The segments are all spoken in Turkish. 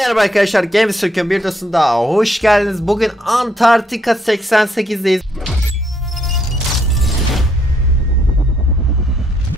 Merhaba arkadaşlar Games Türk'ün bir videosunda hoş geldiniz. Bugün Antarktika 88'deyiz.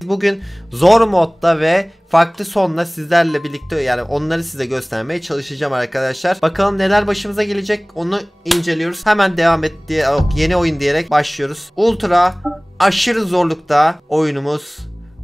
Bugün zor modda ve farklı sonla sizlerle birlikte yani onları size göstermeye çalışacağım arkadaşlar. Bakalım neler başımıza gelecek onu inceliyoruz. Hemen devam et diye yok, yeni oyun diyerek başlıyoruz. Ultra aşırı zorlukta oyunumuz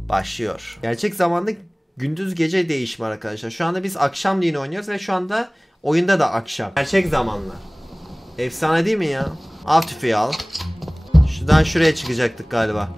başlıyor. Gerçek zamanda gündüz gece değişimi arkadaşlar. Şu anda biz akşamleyin oynuyoruz ve şu anda oyunda da akşam. Gerçek zamanla. Efsane değil mi ya? Av tüfeği al. Şuradan şuraya çıkacaktık galiba.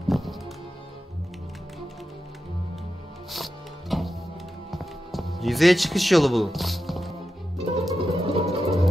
Yüzeye çıkış yolu bulun.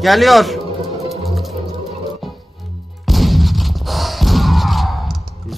Geliyor.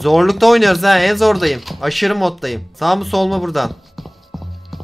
Zorlukta oynuyoruz ha en zordayım. Aşırı moddayım. Sağ mı sol mu buradan?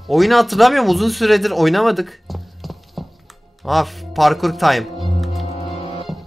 Oyunu hatırlamıyorum uzun süredir oynamadık. Af parkur time.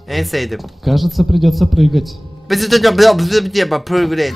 En sevdim. Кажется, придется прыгать. Privet.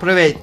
Privet.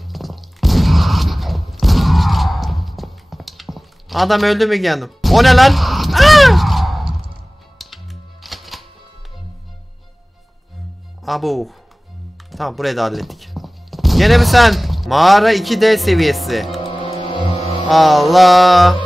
Adam öldü mü canım? O ne lan? Aa! Abu. Tamam burayı da hallettik. Gene mi sen? Mağara 2D seviyesi. Allah.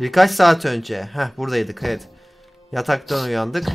Birkaç saat önce. Heh buradaydık evet. Yataktan uyandık.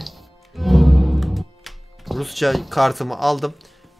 Rusça kartımı aldım.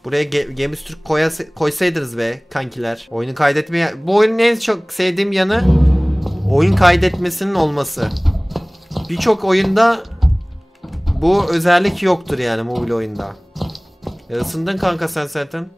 Buraya ge Games Türk koyas- koysaydınız be kankiler. Oyunu kaydetmeye... Bu oyunun en çok sevdiğim yanı oyun kaydetmesinin olması. Birçok oyunda bu özellik yoktur yani mobil oyunda. Ya ısındın kanka sen zaten.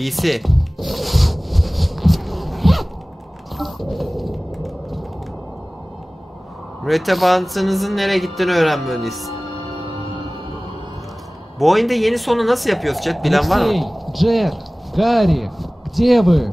DC. Mürettebatınızın nereye gittiğini öğrenmeliyiz. Bu oyunda yeni sonu nasıl yapıyoruz chat? Bilen var mı? Алексей, Джек, Гарри, где вы?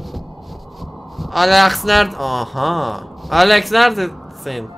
Alex nerede? Aha. Alex neredesin?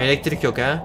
Elektrik yok ha?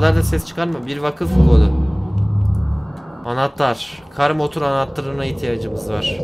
Kadar da ses çıkarma. Bir vakıf kodu. Anahtar. Kar motor anahtarına ihtiyacımız var.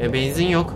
E benzin yok.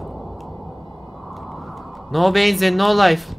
No benzin, no life.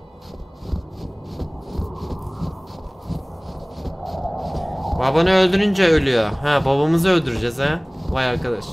Babanı öldürünce ölüyor. Ha babamızı öldüreceğiz ha. Vay arkadaş.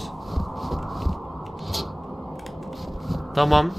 Tamam.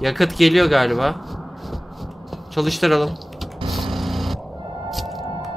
Yakıt geliyor galiba. Çalıştıralım.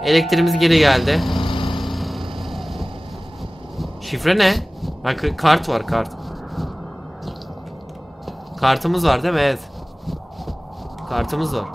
Elektriğimiz geri geldi. Şifre ne? Ha, k- kart var kart. Kartımız var değil mi? Evet. Kartımız var.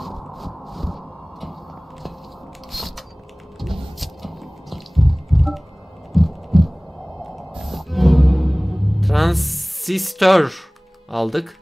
Transistör aldık.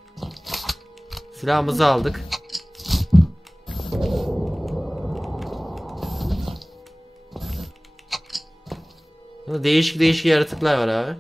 Silahımızı aldık. Burada değişik değişik yaratıklar var abi.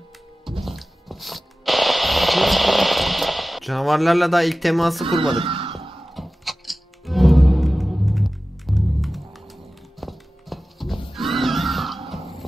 Canavarlarla daha ilk teması kurmadık.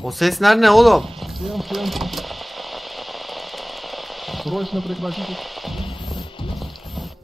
O sesler ne oğlum?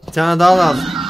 Bir tane daha lazım.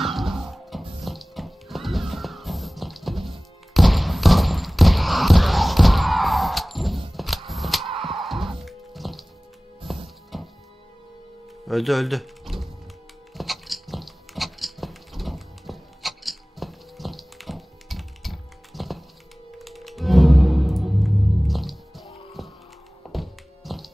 Öldü öldü.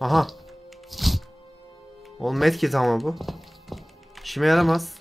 Aha. Oğlum medkit ama bu. İşime yaramaz.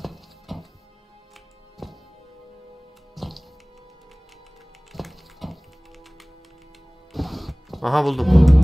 Aha buldum.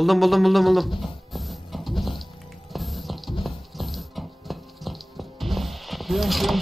Buldum buldum buldum buldum. Всем, всем.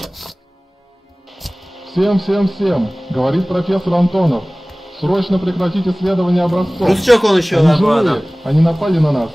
Всем, всем, всем, говорит профессор Антонов. Срочно прекратить исследование образцов. Rusça Они konuşuyorlar bu adam. живые, они напали на нас.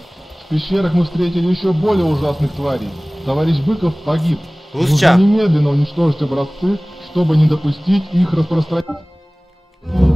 В пещерах мы встретили еще более ужасных тварей. Товарищ Быков погиб. Русча. Нужно немедленно уничтожить образцы, чтобы не допустить их распространения.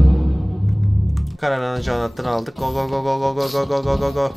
Kararlanıcı anahtarını aldık. Go go go go go go go go go go go.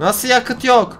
Nasıl yakıt yok?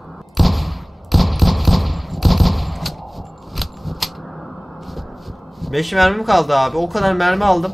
Beş mermim kaldı abi. O kadar mermi aldım.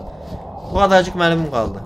Bu kadarcık mermim kaldı.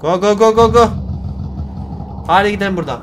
Go go go go go. Hadi gidelim buradan.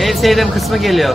En sevdiğim kısmı geliyor.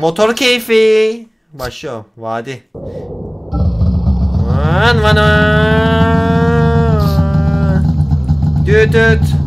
Motor keyfi. Başlıyor. Vadi. Van van. Düt düt.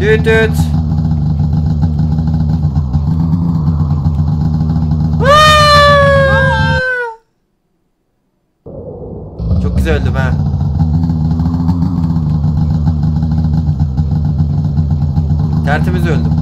Düt düt. Çok güzel öldüm ha. Tertemiz öldüm.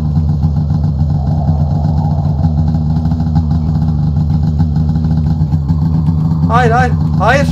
Hayır hayır. Hayır.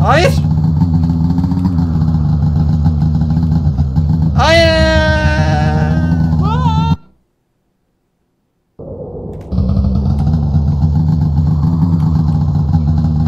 Hayır.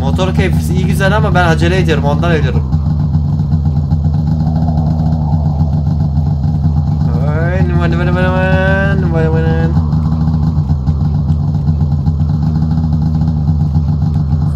Motor keyfisi iyi güzel ama ben acele ediyorum ondan ölüyorum.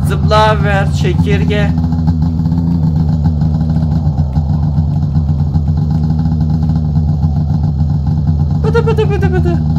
Zıpla ver çekirge. Bıdı bıdı bıdı bıdı.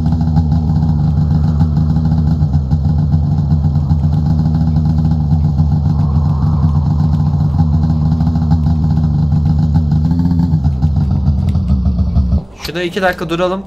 Şurada iki dakika duralım.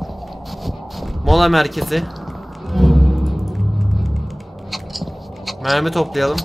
Mola merkezi. Mermi toplayalım.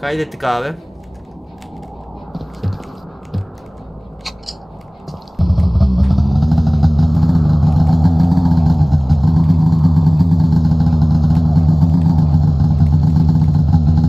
Kaydettik abi.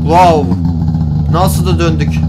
Wow. Nasıl da döndük.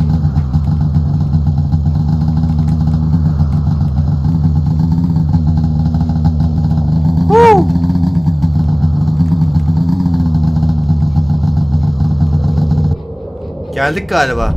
Geldik galiba.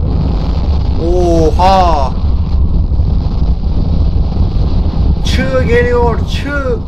Oha! Çığ geliyor, çığ.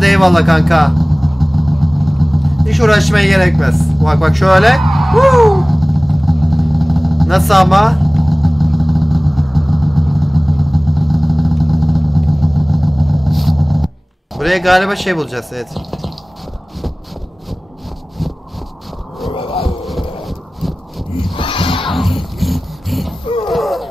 Hadi eyvallah kanka. Hiç uğraşmaya gerekmez. Bak bak şöyle. Woo. Nasıl ama? Buraya galiba şey bulacağız evet.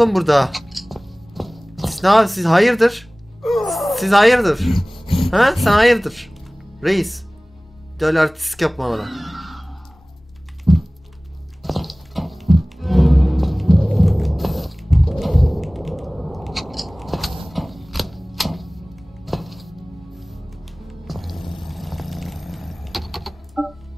Oğlum burada? Siz ne yap- Siz hayırdır? Siz hayırdır? Ha? Sen hayırdır? Reis. Böyle artistik yapma bana.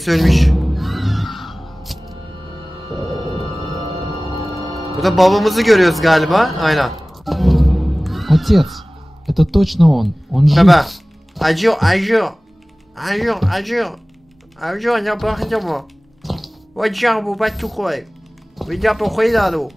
Reis ölmüş. Burada babamızı görüyoruz galiba. Aynen. Отец, это точно он. Он жив. Baba. Acıyor, acıyor. Acıyor, acıyor. Acıyor, ne bırakacağım o. Hocam bu ben çok koy. Bir yapı cuidado.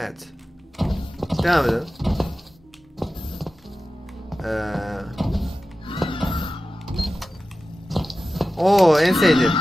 Evet. Devam edelim. Ee... Oo, en sevdiğim.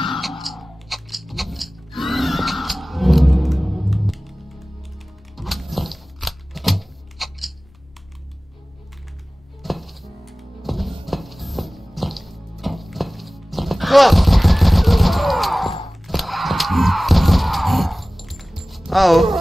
Oh.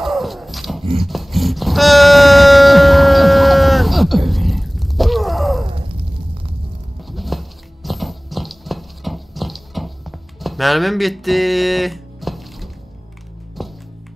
Mermim bitti.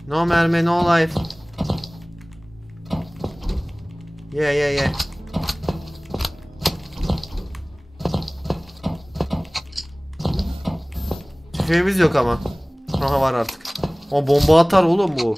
No mermi, no life. Yeah, yeah, yeah. Tüfeğimiz yok ama. Aha var artık. O bomba atar oğlum bu.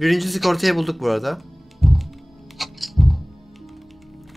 Birinci sigortayı bulduk bu arada.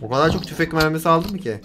O kadar çok tüfek mermisi aldım ki.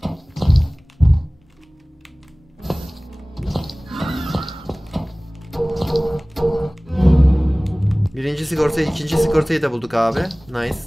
Sigortayı, ikinci sigortayı da bulduk abi. Nice.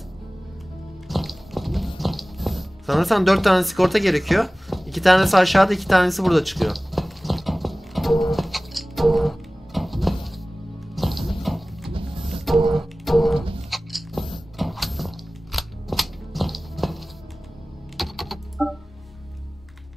Sanırsam 4 tane sigorta gerekiyor. 2 tanesi aşağıda, 2 tanesi burada çıkıyor.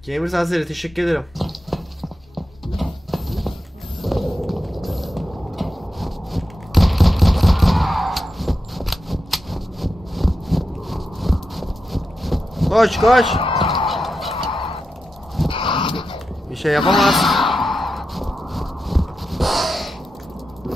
Gamers Azeri teşekkür ederim. Koş koş. Bir şey yapamaz.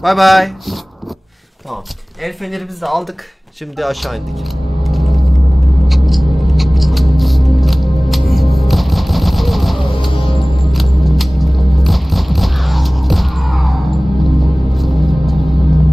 Bay bay. Tamam. El fenerimizi de aldık. Şimdi aşağı indik.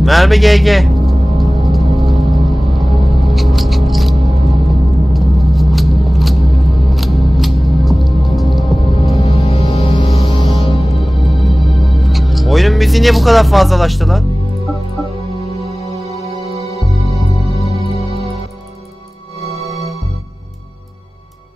Mermi GG. Müziği niye bu kadar fazlalaştı lan?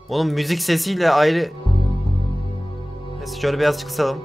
Oğlum müzik sesiyle ayrı... Neyse şöyle biraz çıksalım.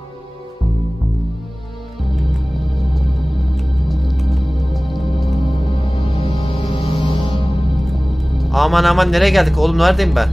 Aman aman nereye geldik oğlum neredeyim ben?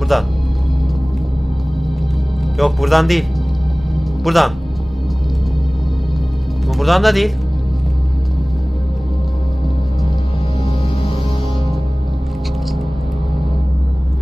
Buradan. Yok buradan değil. Buradan. Buradan da değil.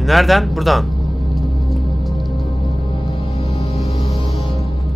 Nereden? Buradan.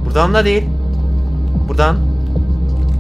Buradan da değil. Buradan.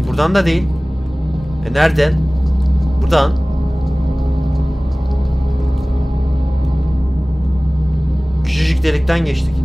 Buradan da değil. E nereden? Buradan. Küçücük delikten geçtik.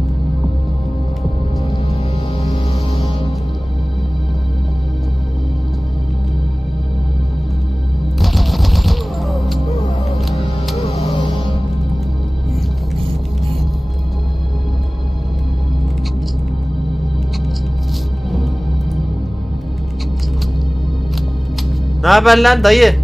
Ne haber lan dayı?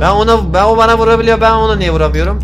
Ben ona ben o bana vurabiliyor ben ona niye vuramıyorum?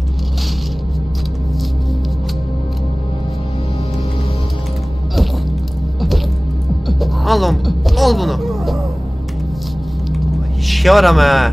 Al onu. Al bunu. Şike var ama ha.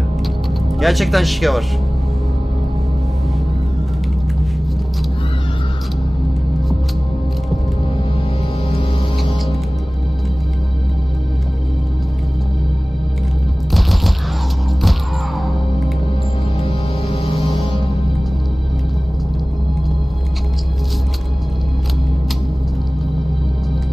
Gerçekten şike var.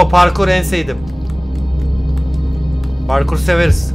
Oo parkur en sevdim. Parkur severiz.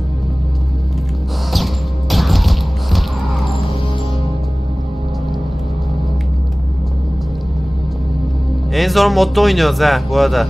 En zor modda oynuyoruz ha bu arada.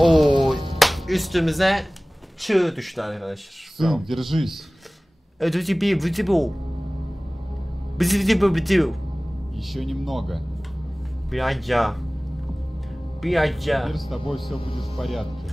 Oo, üstümüze çığ düştü arkadaşlar. Сын, держись. Ötücü bir vıcı bu. Bıcı bıcı bu bıcı. Еще немного. Biraz ya. Biraz ya. Теперь с тобой все будет в порядке.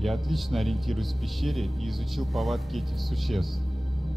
Я отлично ориентируюсь в пещере и изучил повадки этих существ.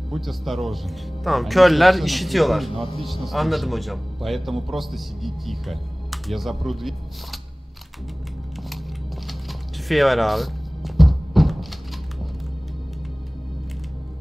Будь осторожен. Tamam Они körler совершенно işitiyorlar. слепые, но отлично слышат. Anladım hocam. Поэтому просто сиди тихо. Я запру дверь. Tüfeği ver abi.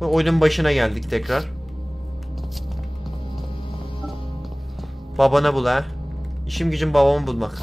Bu Oyunun başına geldik tekrar. Babana bul ha. İşim gücüm babamı bulmak.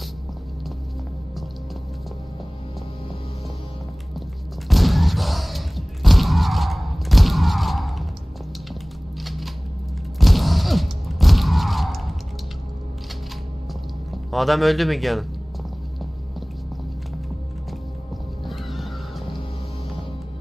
Adam öldü mü canım?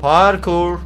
Parkur.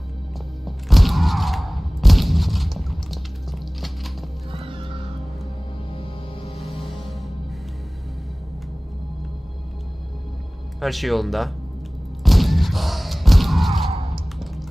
Her şey yolunda.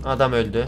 Adam öldü.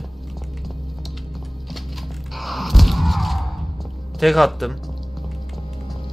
Tek attım.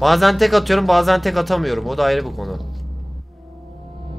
Bazen tek atıyorum bazen tek atamıyorum. O da ayrı bir konu.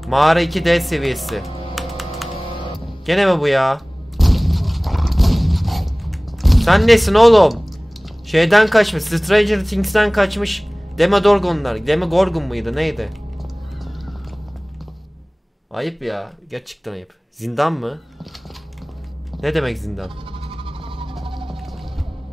Mağara 2D seviyesi. Gene mi bu ya? Sen nesin oğlum? Şeyden kaçmış. Stranger Things'ten kaçmış. Demogorgonlar. Demogorgon muydu? Neydi? Ayıp ya. Gerçekten ayıp. Zindan mı? Ne demek zindan?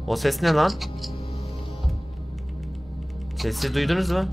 O ses ne lan? Sesi duydunuz mu?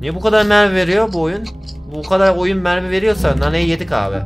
Niye bu kadar mermi veriyor bu oyun? Bu kadar oyun mermi veriyorsa naneyi yedik abi.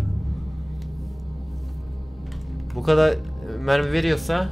Bu kadar mermi veriyorsa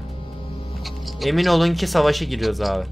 emin olun ki savaşa giriyoruz abi.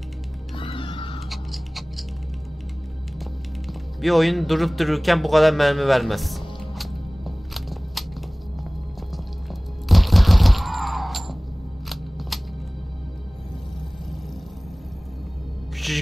Bir oyun durup dururken bu kadar mermi vermez.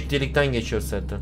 Küçücük delikten geçiyor zaten.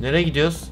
Nereye gidiyoruz?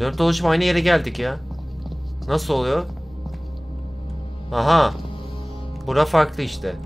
Dört dolaşıp aynı yere geldik ya. Nasıl oluyor? Aha. Bura farklı işte.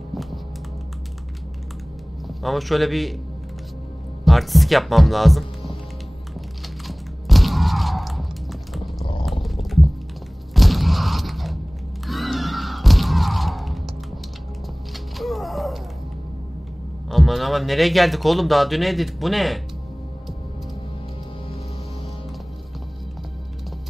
Ama şöyle bir artistik yapmam lazım. Aman aman nereye geldik oğlum daha dün dedik bu ne?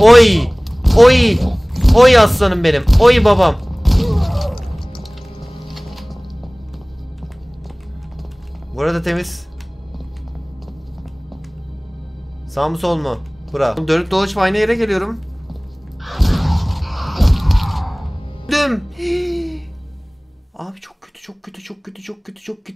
Oy! Oy! Oy aslanım benim. Oy babam. Burada temiz. Sağ mı sol mu? Bura. Dönüp dolaşıp aynı yere geliyorum.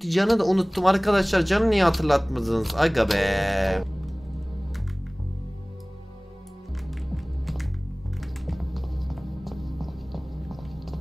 Kötü. Canı da unuttum arkadaşlar. Canı niye hatırlatmadınız? Aga be.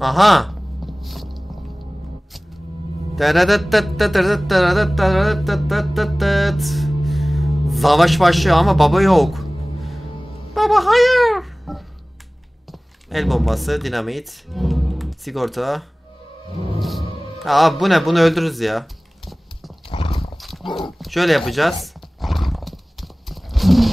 Aha. Savaş başlıyor ama baba yok. Baba hayır. El bombası, dinamit, sigorta. Aa bu ne? Bunu öldürürüz ya. Şöyle yapacağız.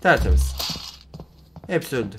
Tertemiz. Hepsi öldü.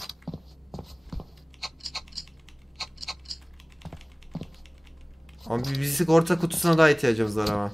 Ama bir sigorta kutusuna daha ihtiyacımız var ama.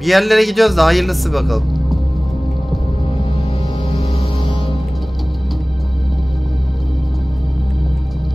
Bir yerlere gidiyoruz da hayırlısı bakalım.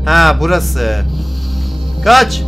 Ha burası. Kaç.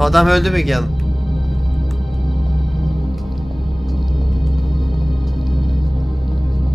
Adam öldü mü Gel.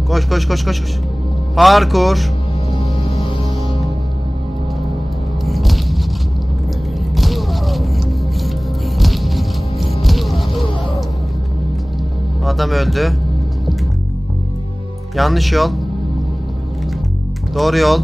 Koş koş koş koş koş. Parkur. Adam öldü. Yanlış yol. Doğru yol.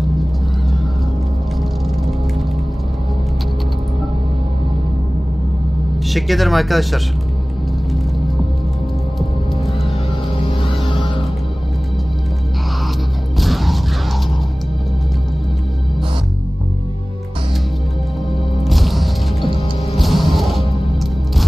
Teşekkür ederim arkadaşlar.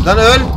Lan öl.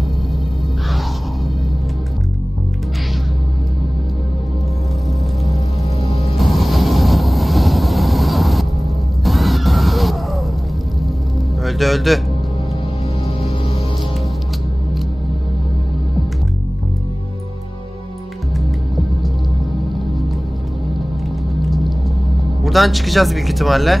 Buradan çıkacağız büyük ihtimalle.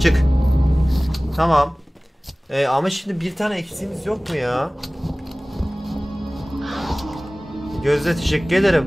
Çık. Tamam. Ee, ama şimdi bir tane eksiğimiz yok mu ya? Gözde teşekkür ederim.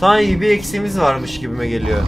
Sanki bir eksiğimiz varmış gibime geliyor.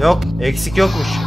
Yok, eksik yokmuş.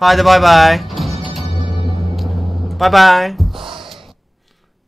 Hadi bay bay. Bay bay.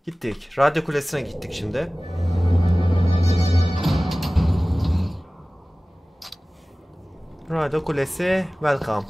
Gittik. Radyo kulesine gittik şimdi. Radyo kulesi welcome.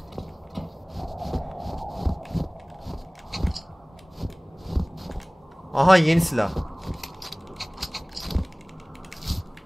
Aha yeni silah.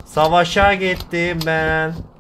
Savaşa gittim ben.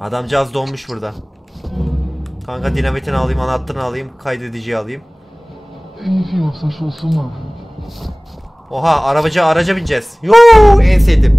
Adamcağız donmuş burada. Kanka dinamitini alayım, anahtarını alayım, kaydediciyi alayım. Oha arabacı araca bineceğiz. Yo en sevdim.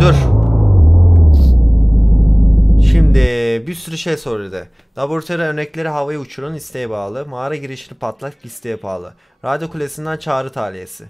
Dur. Şimdi bir sürü şey soruyordu. Laboratuvar örnekleri havaya uçurun isteğe bağlı. Mağara girişini patlat isteğe bağlı. Radyo kulesinden çağrı taliyesi.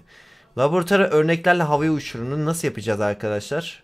Laboratuvar örneklerle havaya uçurunu nasıl yapacağız arkadaşlar?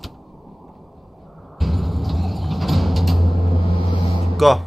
Go.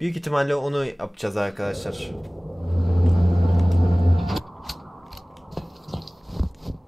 Büyük ihtimalle onu yapacağız arkadaşlar.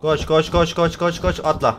Koş koş koş koş koş koş atla.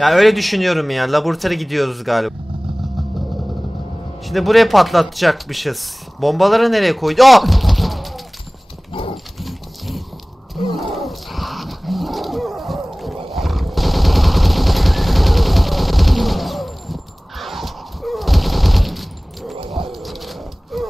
Ya öyle düşünüyorum ya. Laboratuvara gidiyoruz galiba. Şimdi buraya patlatacakmışız. Bombaları nereye koydu? Aa!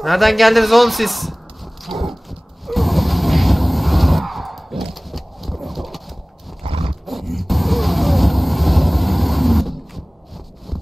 Nereden geldiniz oğlum siz?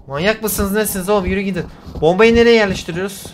Manyak mısınız nesiniz oğlum yürü gidin. Bombayı nereye yerleştiriyoruz?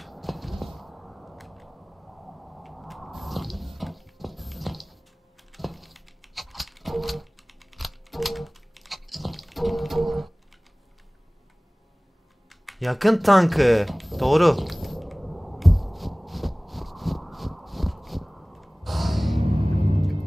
Yakın tankı. Doğru.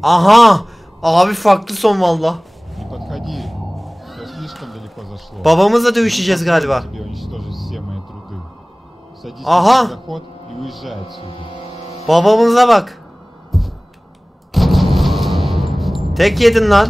Aha. Abi farklı son valla. Babamızla dövüşeceğiz galiba. Aha. Babamıza bak. Tek yedin lan.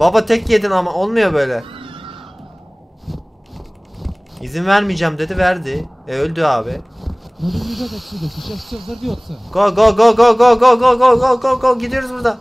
Baba tek yedin ama olmuyor böyle. İzin vermeyeceğim dedi verdi. E öldü abi. Надо убежать отсюда, сейчас все взорвется. Go go go go go go go go go go go gidiyoruz burada.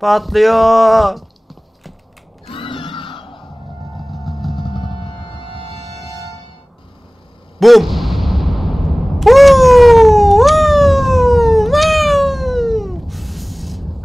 Patlıyor. Boom. Woo! Woo! Woo!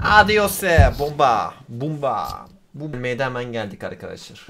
Adios eh, bomba. Bomba. Bu meydan hemen geldik arkadaşlar.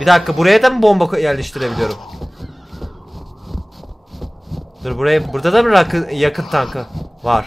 Bir dakika buraya da mı bomba yerleştirebiliyorum? Dur buraya burada da mı rakı, yakıt tankı var?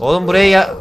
Oğlum buraya ya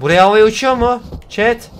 buraya havaya uçuyor mu? Chat.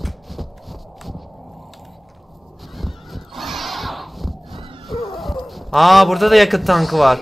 Aa burada da yakıt tankı var.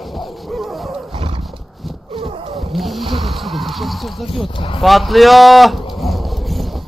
patlıyor. Patlıyor.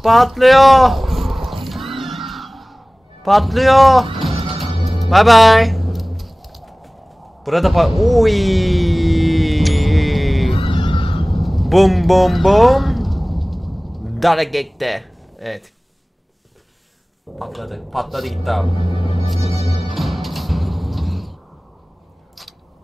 Patlıyor. Patlıyor. Bye bye. Burada pa Uy. Bum bum bum. Darakekte. Evet. Patladı. Patladı gitti abi.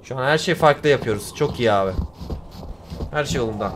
Şu an her şey farklı yapıyoruz. Çok iyi abi. Her şey yolunda.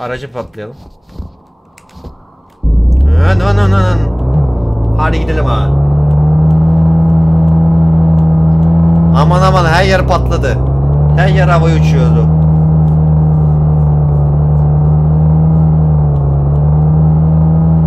Aracı patlayalım. No, no, no. Hadi gidelim ha. Aman aman her yer patladı. Her yer havaya uçuyordu.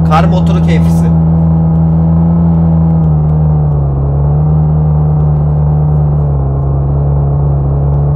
Kar motoru keyfisi.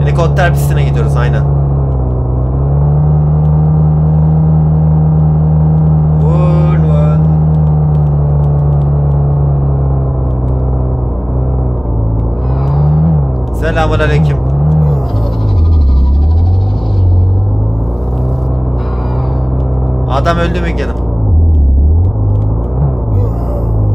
Helikopter pistine gidiyoruz aynen. Selamun aleyküm. Adam öldü mü canım?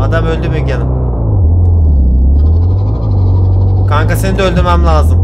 Adam öldü mü canım? Kanka seni de öldürmem lazım.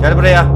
Gel buraya.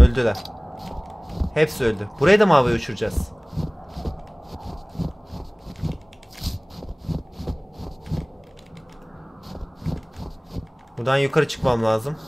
Öldüler. Hepsi öldü. Burayı da mı havaya uçuracağız? Buradan yukarı çıkmam lazım.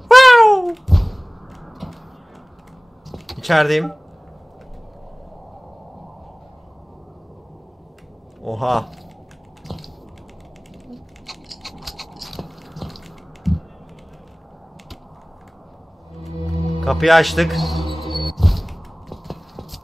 Wow! İçerideyim. Oha. Kapıyı açtık.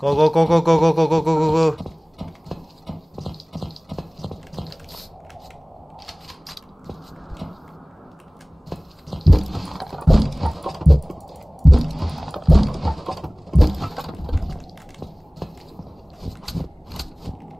Go go go go go go go go go go go.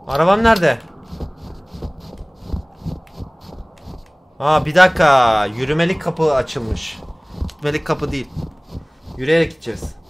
Arabam nerede? Aa bir dakika. Yürümelik kapı açılmış. Gitmelik kapı değil. Yürüyerek gideceğiz.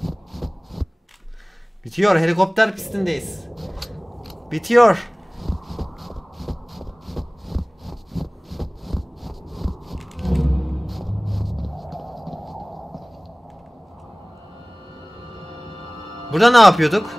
Bitiyor. Helikopter pistindeyiz. Bitiyor. Burada ne yapıyorduk?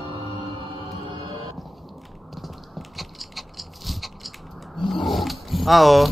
Aa o.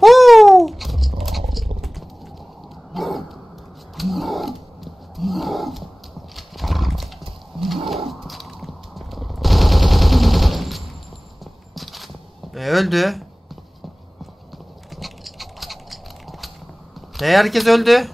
Huu! E, öldü. Ne herkes öldü.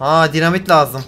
Aa dinamit lazım.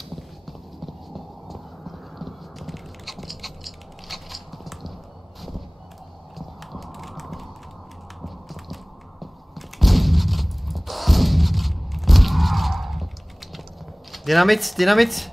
Dinamit, dinamit.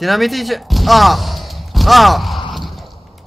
Dinamit iyice... Aa! Aa.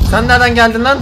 Sen nereden geldin lan?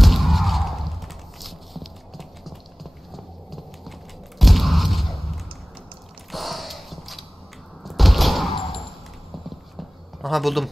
Aha buldum.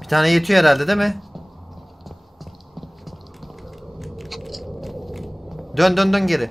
Bir tane yetiyor herhalde değil mi? Dön dön dön geri.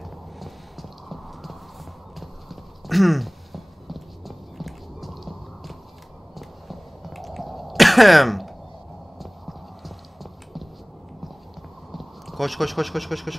koş koş koş koş koş koş.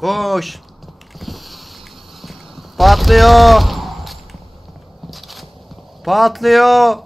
Koş. Patlıyor. Patlıyor.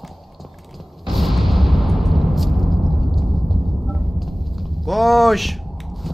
Koş.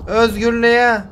Özgürlüğe.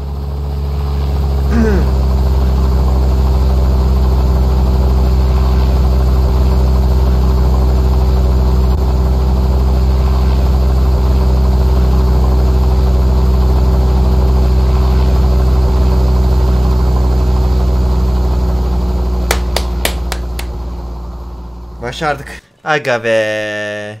başardık. Aga be.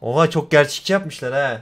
Oha çok gerçekçi yapmışlar ha.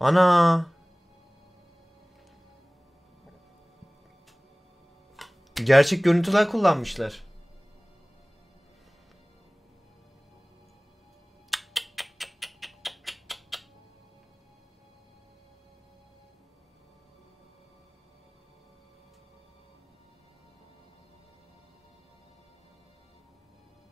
Ana. Gerçek görüntüler kullanmışlar.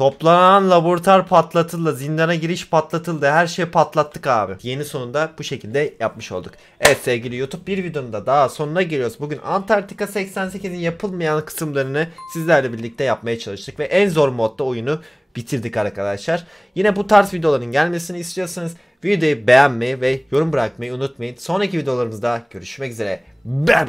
Toplanan laboratuvar patlatıldı. Zindana giriş patlatıldı. Her şey patlattık abi. Yeni sonunda bu şekilde yapmış olduk. Evet sevgili YouTube bir videonun da daha sonuna geliyoruz. Bugün Antarktika 88'in yapılmayan kısımlarını sizlerle birlikte yapmaya çalıştık. Ve en zor modda oyunu bitirdik arkadaşlar. Yine bu tarz videoların gelmesini istiyorsanız videoyu beğenmeyi ve yorum bırakmayı unutmayın. Sonraki videolarımızda görüşmek üzere. Bye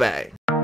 bye.